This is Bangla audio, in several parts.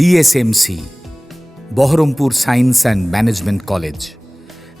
DSMC, Bohrampur Science and Management College,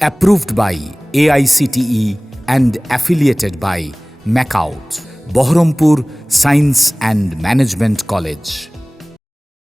approved by AICTE and affiliated by MACOUT, Bohrampur Science and Management College.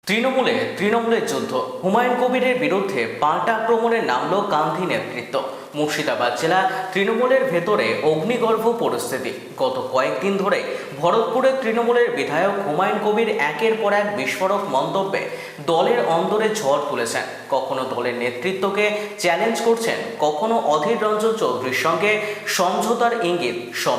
তৃণমূলে তৃণমূলের যুদ্ধ হুমায়ুন কবিরের বিরুদ্ধে পাল্টা আক্রমণে নামল গান্ধী নেতৃত্ব মুর্শিদাবাদ জেলা তৃণমূলের ভেতরে অগ্নিগর্ভ পরিস্থিতি। গত কয়েকদিন ধরে ভরতপুরের তৃণমূলের বিধায়ক হুমায়ুন কবির একের পর এক বিস্ফোরক মন্তব্যে দলের অন্দরে ঝড় তুলেছেন। কখনো দলের নেতৃত্বকে চ্যালেঞ্জ করছেন, কখনো অধীর রঞ্জন চৌধুরীর সঙ্গে সমঝোতার ইঙ্গিত। সব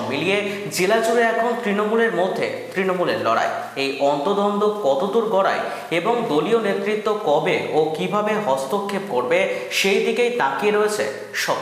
মিলিয়ে জেলা জুড়ে এখন তৃণমূলের মধ্যে তৃণমূলের লড়াই। এই অন্তদ্বন্দ্ব কতদূর গড়ায় এবং দলীয় নেতৃত্ব কবে ও কীভাবে হস্তক্ষেপ করবে, সেই দিকেই তাকিয়ে রয়েছে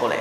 সকলে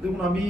দেখুন, আমি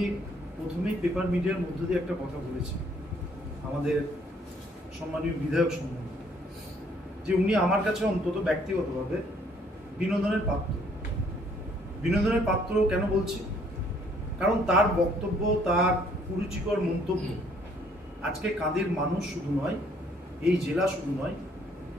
প্রথমেই পেপার মিডিয়ার মধ্য দিয়ে একটা কথা বলেছি। আমাদের সম্মানীয় বিধায়ক সম্বন্ধে। যে উনি আমার কাছে অন্তত ব্যক্তিগতভাবে বিনোদনের পাত্র। বিনোদনের পাত্র কেন বলছি? কারণ তার বক্তব্য, তার কুরুচিকর মন্তব্য আজকে কাঁদের মানুষ শুধু নয়, এই জেলা শুধু নয়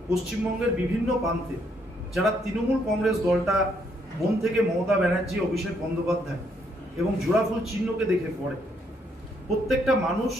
পশ্চিমবঙ্গের বিভিন্ন প্রান্তে যারা তৃণমূল কংগ্রেস দলটা, মন থেকে মমতা ব্যানার্জি, অভিষেক বন্দ্যোপাধ্যায় এবং জোড়াফুল চিহ্নকে দেখে পড়ে। প্রত্যেকটা মানুষ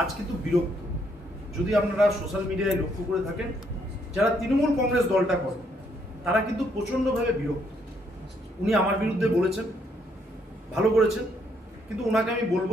আজ কিন্তু বিরক্ত। যদি আপনারা সোশ্যাল মিডিয়ায় লক্ষ্য করে থাকেন, যারা তৃণমূল কংগ্রেস দলটা করে, তারা কিন্তু প্রচণ্ডভাবে বিরক্ত। উনি আমার বিরুদ্ধে বলেছেন, ভালো করেছেন, কিন্তু ওনাকে আমি বলব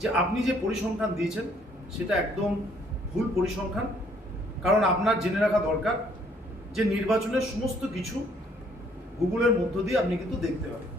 যে, আপনি যে পরিসংখ্যান দিয়েছেন, সেটা একদম ভুল পরিসংখ্যান। কারণ আপনার জেনে রাখা দরকার যে নির্বাচনের সমস্ত কিছু গুগলের মধ্য দিয়ে আপনি কিন্তু দেখতে পাবেন।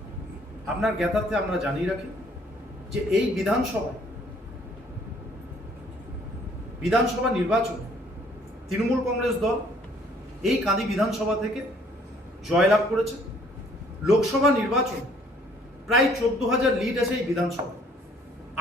আপনার জ্ঞাতার্থে আমরা জানিয়ে রাখি যে এই বিধানসভায় বিধানসভা নির্বাচন, তৃণমূল কংগ্রেস দল এই কাঁদি বিধানসভা থেকে জয়লাভ করেছে। লোকসভা নির্বাচন প্রায় চোদ্দ হাজার লিড আছে এই বিধানসভা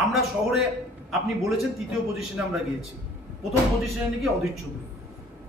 আমরা শহরে, আপনি বলেছেন তৃতীয় পজিশনে আমরা গিয়েছি। প্রথম পজিশনে নাকি অধীর চৌধুরী।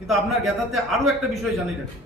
কিন্তু আপনার জ্ঞাতার্থে আরও একটা বিষয় জানিয়ে রাখি।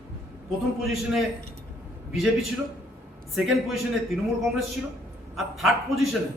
প্রথম পজিশনে বিজেপি ছিল সেকেন্ড পজিশনে তৃণমূল কংগ্রেস ছিল, আর থার্ড পজিশনে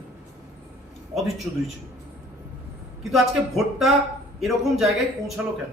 অধীর চৌধুরী ছিল। কিন্তু আজকে ভোটটা এরকম জায়গায় পৌঁছালো কেন?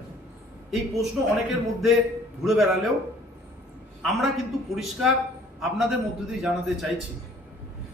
এই প্রশ্ন অনেকের মধ্যে ঘুরে বেড়ালেও আমরা কিন্তু পরিষ্কার আপনাদের মধ্য দিয়ে জানাতে চাইছি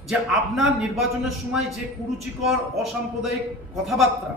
যে আপনার নির্বাচনের সময় যে কুরুচিকর, অসাম্প্রদায়িক কথাবার্তা,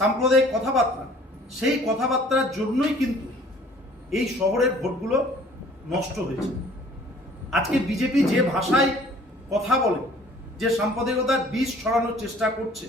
সাম্প্রদায়িক কথাবার্তা সেই কথাবার্তার জন্যই কিন্তু এই শহরের ভোটগুলো নষ্ট হয়েছে। আজকে বিজেপি যে ভাষায় কথা বলে, যে সাম্প্রদায়িকতার বীজ ছড়ানোর চেষ্টা করছে,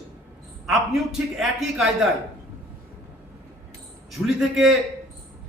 আপনিও ঠিক একই কায়দায় ঝুলি থেকে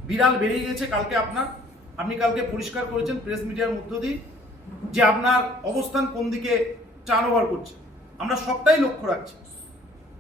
বিড়াল বেরিয়ে গেছে কালকে আপনার। আপনি কালকে পরিষ্কার করেছেন প্রেস মিডিয়ার মধ্য দিয়ে যে আপনার অবস্থান কোন দিকে টার্ন ওভার করছে। আমরা সবটাই লক্ষ্য রাখছি।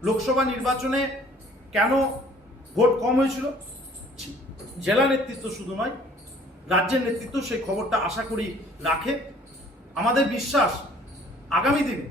লোকসভা নির্বাচনে কেন ভোট কম হয়েছিল। জেলা নেতৃত্ব শুধু নয়, রাজ্যের নেতৃত্ব সেই খবরটা আশা করি রাখে। আমাদের বিশ্বাস, আগামী দিনে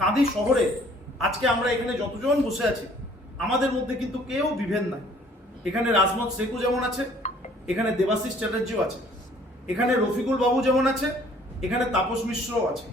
কাঁদি শহরে আজকে আমরা এখানে যতজন বসে আছি, আমাদের মধ্যে কিন্তু কেউ বিভেদ নাই। এখানে রাজমত শেখু যেমন আছে, এখানে দেবাশিস চ্যাটার্জিও আছে, এখানে রফিকুল বাবু যেমন আছে, এখানে তাপস মিশ্রও আছে,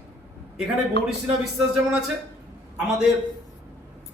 এখানে গৌরী সিনহা বিশ্বাস যেমন আছে, আমাদের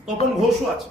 তপন ঘোষও আছে।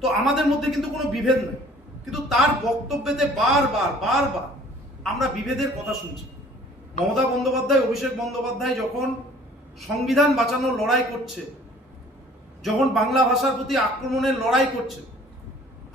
তো আমাদের মধ্যে কিন্তু কোনো বিভেদ নেই। কিন্তু তার বক্তব্যতে বারবার বারবার আমরা বিভেদের কথা শুনছি। মমতা বন্দ্যোপাধ্যায়, অভিষেক বন্দ্যোপাধ্যায় যখন সংবিধান বাঁচানোর লড়াই করছে, যখন বাংলা ভাষার প্রতি আক্রমণের লড়াই করছে,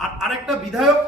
আর আরেকটা বিধায়ক,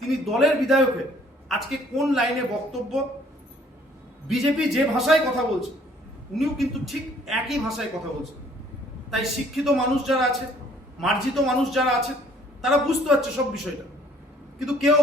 তিনি দলের বিধায়কের আজকে কোন লাইনে বক্তব্য? বিজেপি যে ভাষায় কথা বলছে, উনিও কিন্তু ঠিক একই ভাষায় কথা বলছেন। তাই শিক্ষিত মানুষ যারা আছে, মার্জিত মানুষ যারা আছে তারা বুঝতে পারছে সব বিষয়টা। কিন্তু কেউ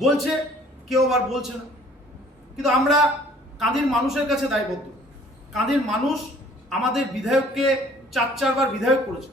বলছে, কেউ আবার বলছে না। কিন্তু আমরা কাঁদির মানুষের কাছে দায়বদ্ধ। কাঁদির মানুষ আমাদের বিধায়ককে চার চারবার বিধায়ক করেছে।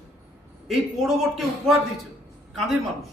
এই পৌর বোর্ডকে উপহার দিয়েছে কাঁদির মানুষ।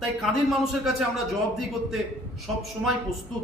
তাই কাঁদির মানুষের কাছে আমরা জবাবদিহি করতে সব সময় প্রস্তুত।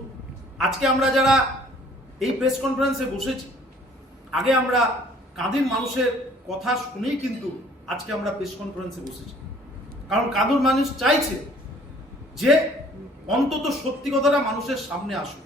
আজকে আমরা যারা এই প্রেস কনফারেন্সে বসেছি, আগে আমরা কাঁদির মানুষের কথা শুনেই কিন্তু আজকে আমরা প্রেস কনফারেন্সে বসেছি। কারণ কাদুর মানুষ চাইছে যে অন্তত সত্যি কথাটা মানুষের সামনে আসুক।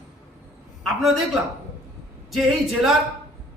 আপনারা দেখলাম যে এই জেলার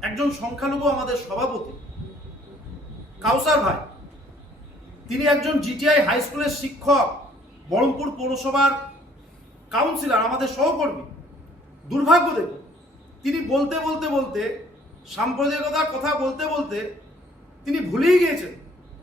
একজন সংখ্যালঘু আমাদের সভাপতি, কাউসার ভাই, তিনি একজন জিটিআই হাই স্কুলের শিক্ষক, বহরমপুর পৌরসভার কাউন্সিলর, আমাদের সহকর্মী। দুর্ভাগ্য দেখুন তিনি বলতে বলতে বলতে সাম্প্রদায়িকতার কথা বলতে বলতে তিনি ভুলেই গিয়েছেন।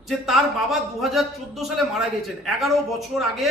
যে তার বাবা দু চোদ্দ সালে মারা গেছেন এগারো বছর আগে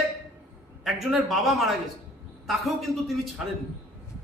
একজনের বাবা মারা গেছে। তাকেও কিন্তু তিনি ছাড়েননি।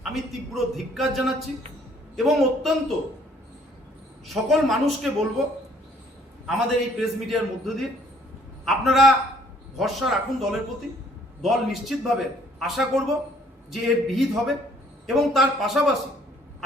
আমি তীব্র ধিক্কার জানাচ্ছি এবং অত্যন্ত সকল মানুষকে বলব, আমাদের এই প্রেস মিডিয়ার মধ্য দিয়ে আপনারা ভরসা রাখুন দলের প্রতি। দল নিশ্চিতভাবে আশা করব যে এর বিহিত হবে এবং তার পাশাপাশি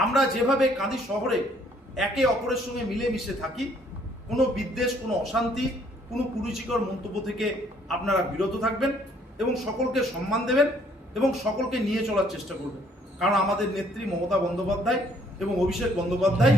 আমরা যেভাবে কাঁদি শহরে একে অপরের সঙ্গে মিলেমিশে থাকি কোনো বিদ্বেষ, কোনো অশান্তি, কোনো কুরুচিকর মন্তব্য থেকে আপনারা বিরত থাকবেন এবং সকলকে সম্মান দেবেন এবং সকলকে নিয়ে চলার চেষ্টা করবেন। কারণ আমাদের নেত্রী মমতা বন্দ্যোপাধ্যায় এবং অভিষেক বন্দ্যোপাধ্যায়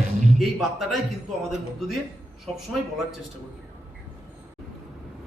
এই বার্তাটাই কিন্তু আমাদের মধ্য দিয়ে সবসময় বলার চেষ্টা করবে।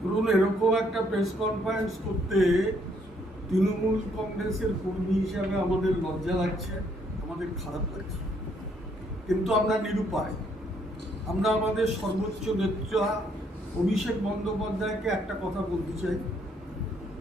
ধরুন, এরকম একটা প্রেস কনফারেন্স করতে তৃণমূল কংগ্রেসের কর্মী হিসাবে আমাদের লজ্জা লাগছে, আমাদের খারাপ লাগছে। কিন্তু আমরা নিরুপায়। আমরা আমাদের সর্বোচ্চ নেতা অভিষেক বন্দ্যোপাধ্যায়কে একটা কথা বলতে চাই,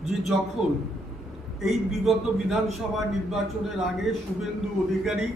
যে যখন এই বিগত বিধানসভা নির্বাচনের আগে শুভেন্দু অধিকারী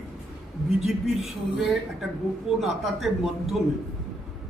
বিজেপির সঙ্গে একটা গোপন আতাতের মাধ্যমে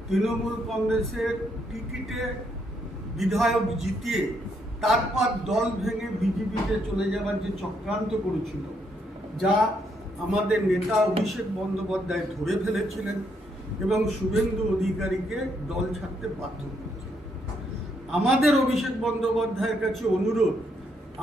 তৃণমূল কংগ্রেসের টিকিটে বিধায়ক জিতিয়ে তারপর দল ভেঙে বিজেপিতে চলে যাওয়ার যে চক্রান্ত করেছিল, যা আমাদের নেতা অভিষেক বন্দ্যোপাধ্যায় ধরে ফেলেছিলেন। এবং শুভেন্দু অধিকারীকে দল ছাড়তে বাধ্য করছে। আমাদের অভিষেক বন্দ্যোপাধ্যায়ের কাছে অনুরোধ,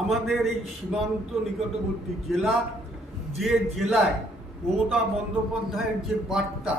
আমাদের এই সীমান্ত নিকটবর্তী জেলা, যে জেলায় মমতা বন্দ্যোপাধ্যায়ের যে বার্তা,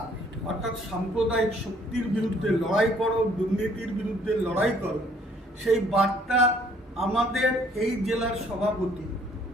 অর্থাৎ সাম্প্রদায়িক শক্তির বিরুদ্ধে লড়াই করো, দুর্নীতির বিরুদ্ধে লড়াই করো, সেই বার্তা আমাদের এই জেলার সভাপতি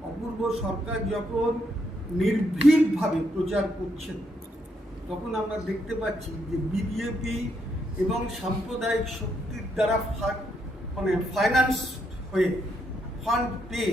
অপূর্ব সরকার যখন নির্ভীকভাবে প্রচার করছেন তখন আমরা দেখতে পাচ্ছি যে বিজেপি এবং সাম্প্রদায়িক শক্তির দ্বারা মানে ফাইন্যান্স হয়ে ফান্ড পেয়ে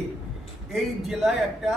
এই জেলায় একটা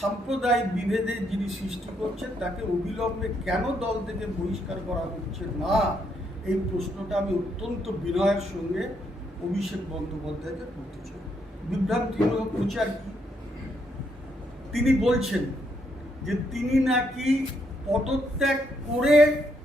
সাম্প্রদায়িক বিভেদের যিনি সৃষ্টি করছেন, তাকে অবিলম্বে কেন দল থেকে বহিষ্কার করা হচ্ছে না? এই প্রশ্নটা আমি অত্যন্ত বিনয়ের সঙ্গে অভিষেক বন্দ্যোপাধ্যায়কে করতে চাই। বিভ্রান্তিমূলক প্রচার কি? তিনি বলছেন যে তিনি নাকি পদত্যাগ করে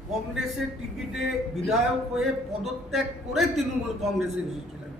কংগ্রেসের টিকিটে বিধায়ক হয়ে পদত্যাগ করে তৃণমূল কংগ্রেসে এসেছিলেন।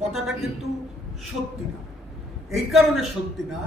কথাটা কিন্তু সত্যি না। এই কারণে সত্যি না,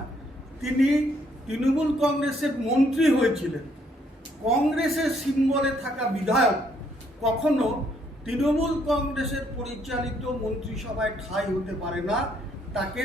তিনি তৃণমূল কংগ্রেসের মন্ত্রী হয়েছিলেন। কংগ্রেসের সিম্বলে থাকা বিধায়ক কখনো তৃণমূল কংগ্রেসের পরিচালিত মন্ত্রিসভায় ঠাঁই হতে পারে না। তাকে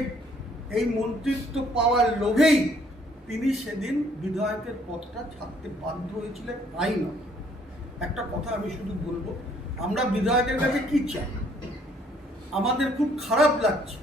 এই মন্ত্রিত্ব পাওয়ার লোভেই তিনি সেদিন বিধায়কের পদটা ছাড়তে বাধ্য হয়েছিলেন আইন একটা কথা আমি শুধু বলব, আমরা বিধায়কের কাছে কি চাই? আমাদের খুব খারাপ লাগছে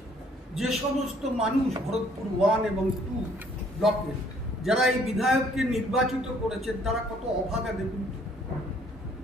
যে সমস্ত মানুষ ভরতপুর ওয়ান এবং টু ব্লকের, যারা এই বিধায়ককে নির্বাচিত করেছেন, তারা কত অভাগা দেখুন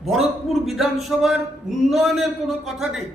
ভরতপুর বিধানসভার উন্নয়নের কোনো কথা নেই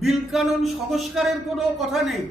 বিল কানুন সংস্কারের কোনো কথা নেই।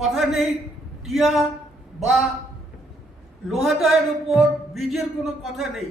কথা নেই টিয়া লোহাদায়ের ওপর ব্রিজের কোনো কথা নেই।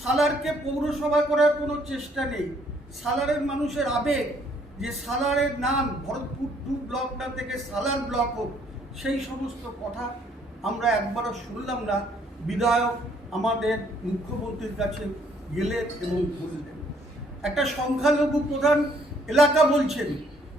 সালারকে পৌরসভা করার কোনো চেষ্টা নেই। সালারের মানুষের আবেগ যে সালারের নাম ভরতপুর টু ব্লকটা থেকে সালার ব্লক হোক, সেই সমস্ত কথা আমরা একবারও শুনলাম না। বিধায়ক আমাদের মুখ্যমন্ত্রীর কাছে গেলেন এবং বললেন। একটা সংখ্যালঘু প্রধান এলাকা বলছেন,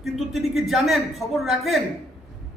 কিন্তু তিনি কি জানেন, খবর রাখেন?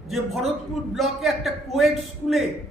যে ভরতপুর ব্লকে একটা কোয়েট স্কুলে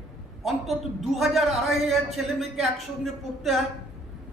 অন্তত দু হাজার আড়াই হাজার ছেলে মেয়েকে একসঙ্গে পড়তে হয়।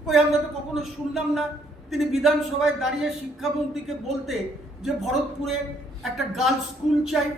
কই, আমরা তো কখনো শুনলাম না। তিনি বিধানসভায় দাঁড়িয়ে শিক্ষামন্ত্রীকে বলতে যে ভরতপুরে একটা গার্লস স্কুল চাই।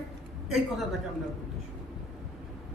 এই কথাটাকে আমরা বলতে শুনি।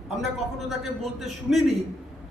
আমরা কখনো তাকে বলতে শুনিনি।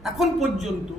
এখন পর্যন্ত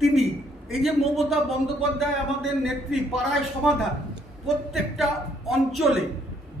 তিনি এই যে মমতা বন্দ্যোপাধ্যায় আমাদের নেত্রী পাড়ায় সমাধান প্রত্যেকটা অঞ্চলে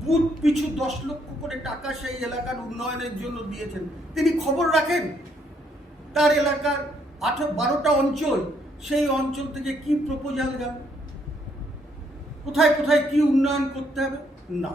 বুথ পিছু দশ লক্ষ করে টাকা সেই এলাকার উন্নয়নের জন্য দিয়েছেন। তিনি খবর রাখেন, তার এলাকার আঠেরো বারোটা অঞ্চল, সেই অঞ্চল থেকে কি প্রপোজাল গেল? কোথায় কোথায় কি উন্নয়ন করতে হবে? না।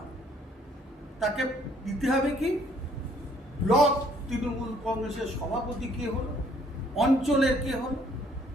তাকে দিতে হবে কি? ব্লক, তৃণমূল কংগ্রেসের সভাপতি কে হলো? অঞ্চলের কে হলো?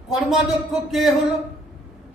কর্মাধ্যক্ষ কে হলো?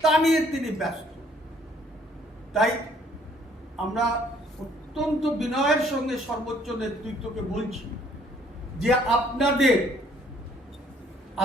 তা নিয়ে তিনি ব্যস্ত। তাই আমরা অত্যন্ত বিনয়ের সঙ্গে সর্বোচ্চ নেতৃত্বকে বলছি যে আপনাদের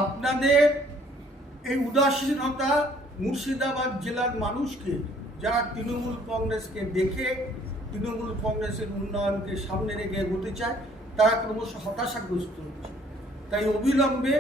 আপনাদের এই উদাসীনতা মুর্শিদাবাদ জেলার মানুষকে, যারা তৃণমূল কংগ্রেসকে দেখে, তৃণমূল কংগ্রেসের উন্নয়নকে সামনে রেখে এগোতে চায়, তারা ক্রমশ হতাশাগ্রস্ত হচ্ছে। তাই অবিলম্বে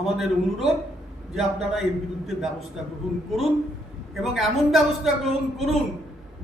আমাদের অনুরোধ যে আপনারা এর বিরুদ্ধে ব্যবস্থা গ্রহণ করুন এবং এমন ব্যবস্থা গ্রহণ করুন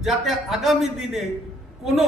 যাতে আগামী দিনে কোনো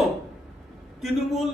তৃণমূল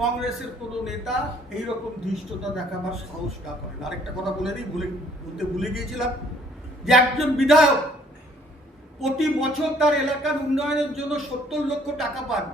কংগ্রেসের কোনো নেতা এইরকম ধৃষ্টতা দেখাবার সাহস না করেন আরেকটা কথা বলে দিই, ভুলে বলতে ভুলে গিয়েছিলাম যে একজন বিধায়ক প্রতি বছর তার এলাকার উন্নয়নের জন্য সত্তর লক্ষ টাকা পান।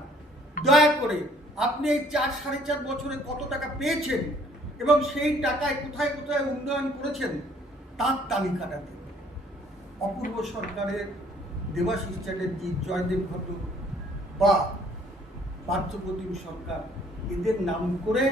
দয়া করে, আপনি এই চার সাড়ে চার বছরে কত টাকা পেয়েছেন এবং সেই টাকায় কোথায় কোথায় উন্নয়ন করেছেন, তার তালিকাটা দিন অপূর্ব সরকারের, দেবাশিস চ্যাটার্জি, জয়দেব ঘটক বা পার্থপ্রতিম সরকার, এদের নাম করে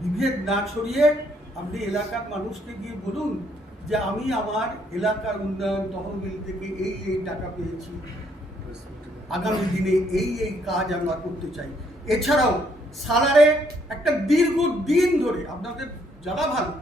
বিভেদ না ছড়িয়ে আপনি এলাকার মানুষকে গিয়ে বলুন যে আমি আমার এলাকার উন্নয়ন তহবিল থেকে এই এই টাকা পেয়েছি। আগামী দিনে এই এই কাজ আমরা করতে চাই। এছাড়াও সালারে একটা দীর্ঘ দিন ধরে আপনাদের জানা ভালো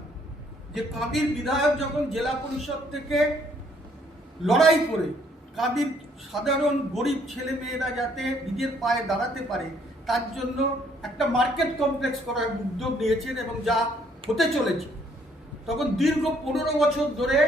যে কাঁদির বিধায়ক যখন জেলা পরিষদ থেকে লড়াই করে কাঁদির সাধারণ গরিব ছেলে মেয়েরা যাতে নিজের পায়ে দাঁড়াতে পারে, তার জন্য একটা মার্কেট কমপ্লেক্স করার উদ্যোগ নিয়েছেন এবং যা হতে চলেছে। তখন দীর্ঘ পনেরো বছর ধরে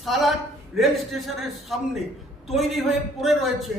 সালার রেল স্টেশনের সামনে তৈরি হয়ে পড়ে রয়েছে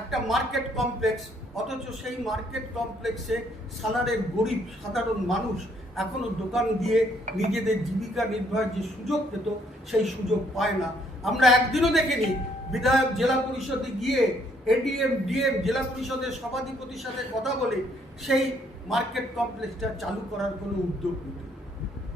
একটা মার্কেট কমপ্লেক্স। অথচ সেই মার্কেট কমপ্লেক্সে সালারের গরিব সাধারণ মানুষ এখনও দোকান দিয়ে নিজেদের জীবিকা নির্বাহের যে সুযোগ পেত, সেই সুযোগ পায় না। আমরা একদিনও দেখিনি বিধায়ক জেলা পরিষদে গিয়ে এডিএম ডিএম জেলা পরিষদের সভাধিপতির সাথে কথা বলে সেই মার্কেট কমপ্লেক্সটা চালু করার কোনো উদ্যোগ নিত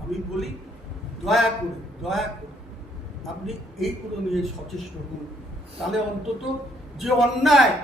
আমি বলি দয়া করে দয়া করে আপনি এইগুলো নিয়ে সচেষ্ট হন। তাহলে অন্তত যে অন্যায়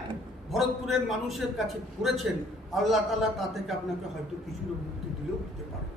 ভরতপুরের মানুষের কাছে করেছেন আল্লাহ তালা তা থেকে আপনাকে হয়তো কিছুটা মুক্তি দিলেও দিতে পারেন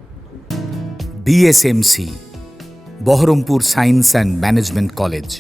BSMC, Baharampur science and management College,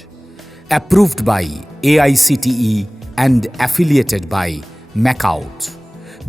approved by AICTE and affiliated by MACOUT,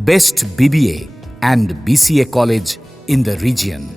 best BBA and BCA college in the region,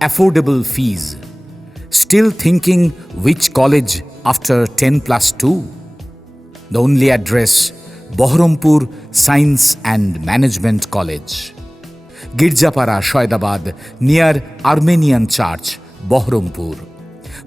affordable fees. Still thinking which college after 10 plus 2? The only address Bohrampur Science and Management College. Girjapara, Shoydabad, near Armenian Church, Bohrampur.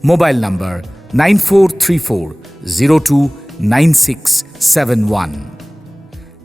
Mobile number 9434 029671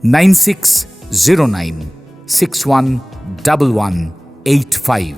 9609 611185.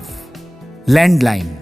Landline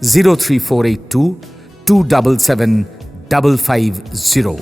03482 277 550